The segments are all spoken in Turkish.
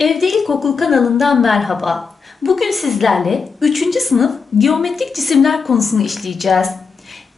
Evde İlkokul kanalından merhaba. Bugün sizlerle 3. sınıf geometrik cisimler konusunu işleyeceğiz.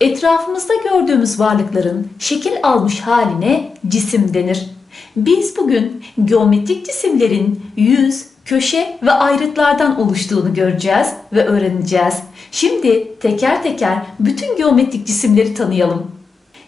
Etrafımızda gördüğümüz varlıkların şekil almış haline cisim denir. Biz bugün geometrik cisimlerin yüz, köşe ve ayrıtlardan oluştuğunu göreceğiz ve öğreneceğiz. Şimdi teker teker bütün geometrik cisimleri tanıyalım.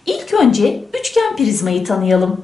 İlk önce üçgen prizmayı tanıyalım.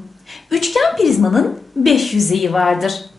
Üçgen prizmanın 5 yüzeyi vardır.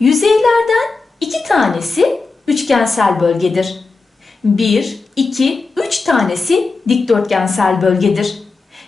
Yüzeylerden iki tanesi üçgensel bölgedir. 1, 2, 3 tanesi dikdörtgensel bölgedir.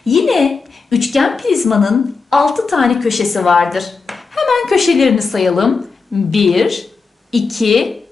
Yine üçgen prizmanın 6 tane köşesi vardır. Hemen köşelerini sayalım. 1, 2,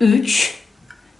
3,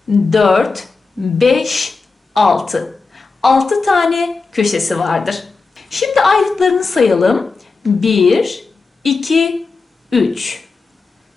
4, 5, 6. 6 tane köşesi vardır. Şimdi ayrıtlarını sayalım. 1, 2, 3,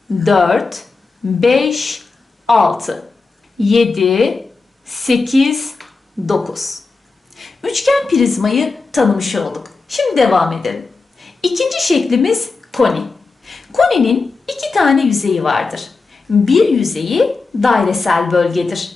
4, 5, 6, 7, 8, 9. Üçgen prizmayı tanımış olduk. Şimdi devam edelim. İkinci şeklimiz koni. Koninin iki tane yüzeyi vardır. Bir yüzeyi dairesel bölgedir.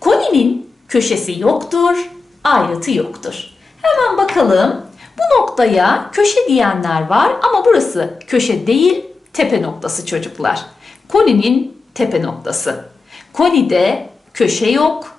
Koninin köşesi yoktur, ayrıtı yoktur. Hemen bakalım. Bu noktaya köşe diyenler var ama burası köşe değil, tepe noktası çocuklar. Koninin tepe noktası. Konide köşe yok,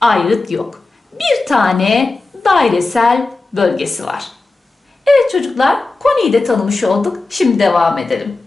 ayrıt yok. Bir tane dairesel bölgesi var. Evet çocuklar, koniyi de tanımış olduk. Şimdi devam edelim.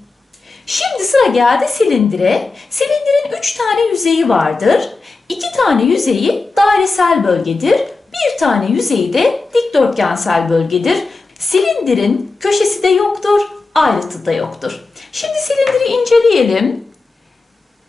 Şimdi sıra geldi silindire. Silindirin 3 tane yüzeyi vardır. 2 tane yüzeyi dairesel bölgedir. Bir tane yüzeyi de dikdörtgensel bölgedir. Silindirin köşesi de yoktur, ayrıtı da yoktur. Şimdi silindiri inceleyelim.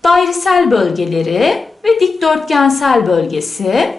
Dairesel bölgeleri ve dikdörtgensel bölgesi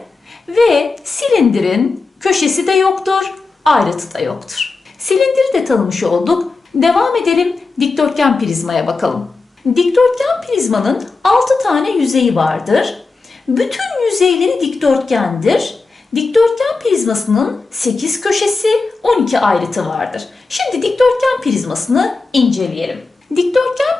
ve silindirin köşesi de yoktur, ayrıtı da yoktur. Silindiri de tanımış olduk. Devam edelim dikdörtgen prizmaya bakalım. Dikdörtgen prizmanın 6 tane yüzeyi vardır. Bütün yüzeyleri dikdörtgendir. Dikdörtgen prizmasının 8 köşesi, 12 ayrıtı vardır. Şimdi dikdörtgen prizmasını inceleyelim. Dikdörtgen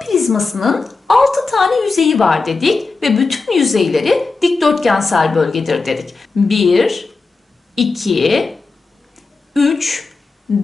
prizmasının 6 tane yüzeyi var dedik ve bütün yüzeyleri dikdörtgensel bölgedir dedik. 1, 2, 3,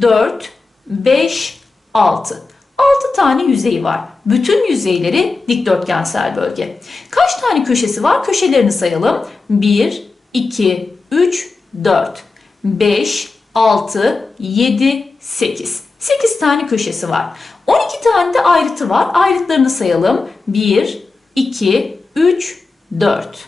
4, 5, 6. 6 tane yüzeyi var. Bütün yüzeyleri dikdörtgensel bölge. Kaç tane köşesi var? Köşelerini sayalım. 1, 2, 3, 4, 5, 6, 7, 8. 8 tane köşesi var. 12 tane de ayrıtı var. Ayrıtlarını sayalım. 1, 2, 3, 4,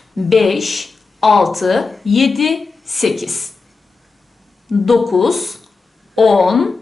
5, 6, 7, 8, 9, 10,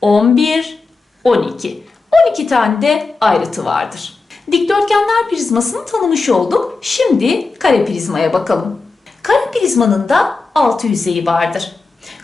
11, 12. 12 tane de ayrıtı vardır. Dikdörtgenler prizmasını tanımış olduk. Şimdi kare prizmaya bakalım. Kare prizmanın da 6 yüzeyi vardır.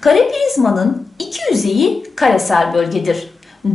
Kare prizmanın 2 yüzeyi karesel bölgedir.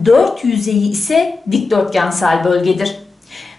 4 yüzeyi ise dikdörtgensel bölgedir.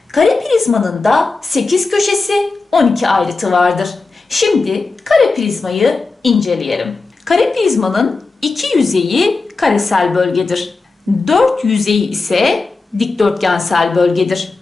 Kare prizmanın da 8 köşesi, 12 ayrıtı vardır. Şimdi kare prizmayı inceleyelim. Kare prizmanın 2 yüzeyi karesel bölgedir. 4 yüzeyi ise dikdörtgensel bölgedir.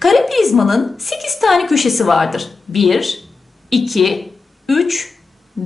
Kare prizmanın 8 tane köşesi vardır. 1, 2, 3,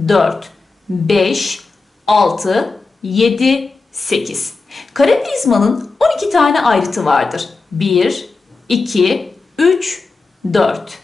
4, 5, 6, 7, 8. Kare prizmanın 12 tane ayrıtı vardır. 1, 2, 3, 4,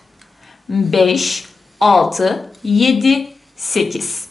5, 6, 7, 8,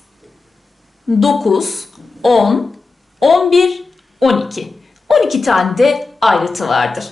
9, 10, 11, 12. 12 tane de ayrıtı vardır.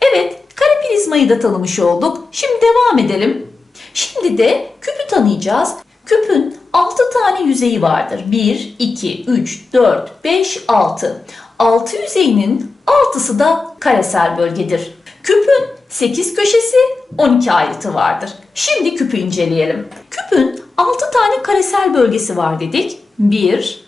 Evet, kare prizmayı da tanımış olduk. Şimdi devam edelim. Şimdi de küpü tanıyacağız. Küpün 6 tane yüzeyi vardır. 1, 2, 3, 4, 5, 6. 6 yüzeyinin 6'sı da karesel bölgedir. Küpün 8 köşesi, 12 ayrıtı vardır. Şimdi küpü inceleyelim. Küpün 6 tane karesel bölgesi var dedik. 1,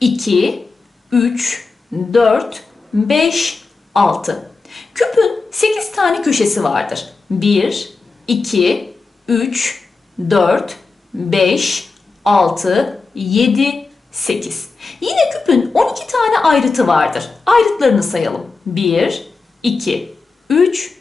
2, 3, 4, 5, 6. Küpün 8 tane köşesi vardır. 1, 2, 3, 4, 5, 6, 7, 8. Yine küpün 12 tane ayrıtı vardır. Ayrıtlarını sayalım. 1, 2, 3,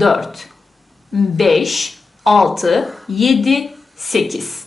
4, 5, 6, 7, 8,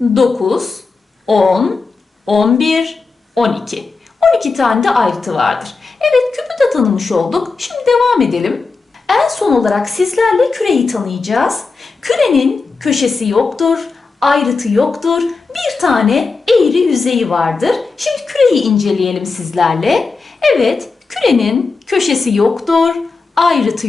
9, 10, 11, 12. 12 tane de ayrıtı vardır. Evet küpü de tanımış olduk. Şimdi devam edelim. En son olarak sizlerle küreyi tanıyacağız. Kürenin köşesi yoktur, ayrıtı yoktur. Bir tane eğri yüzeyi vardır. Şimdi küreyi inceleyelim sizlerle. Evet, kürenin köşesi yoktur, ayrıtı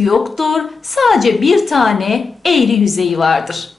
yoktur. Sadece bir tane eğri yüzeyi vardır.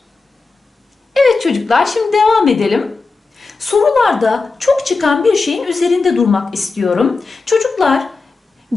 Evet çocuklar şimdi devam edelim. Sorularda çok çıkan bir şeyin üzerinde durmak istiyorum. Çocuklar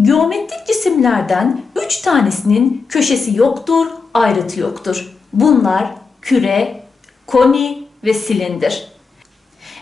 geometrik cisimlerden 3 tanesinin köşesi yoktur, ayrıtı yoktur. Bunlar küre, koni ve silindir.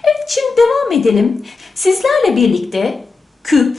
Evet şimdi devam edelim. Sizlerle birlikte küp,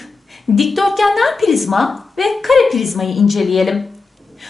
dikdörtgenler prizma ve kare prizmayı inceleyelim.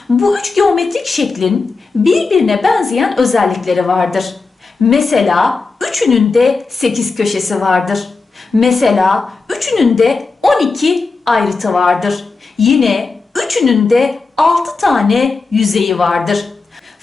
Bu üç geometrik şeklin birbirine benzeyen özellikleri vardır. Mesela üçünün de 8 köşesi vardır. Mesela üçünün de 12 ayrıtı vardır. Yine üçünün de 6 tane yüzeyi vardır.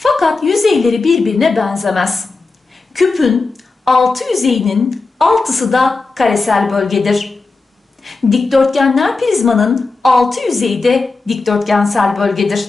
Fakat yüzeyleri birbirine benzemez. Küpün altı yüzeyinin altısı da karesel bölgedir. Dikdörtgenler prizmanın altı yüzeyi de dikdörtgensel bölgedir.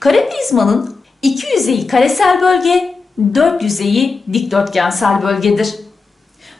Kare prizmanın iki yüzeyi karesel bölge, dört yüzeyi dikdörtgensel bölgedir.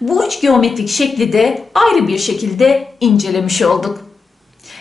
Bu üç geometrik şekli de ayrı bir şekilde incelemiş olduk.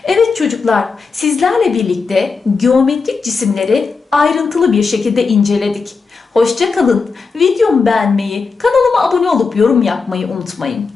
Evet çocuklar, sizlerle birlikte geometrik cisimleri ayrıntılı bir şekilde inceledik. Hoşça kalın. Videomu beğenmeyi, kanalıma abone olup yorum yapmayı unutmayın.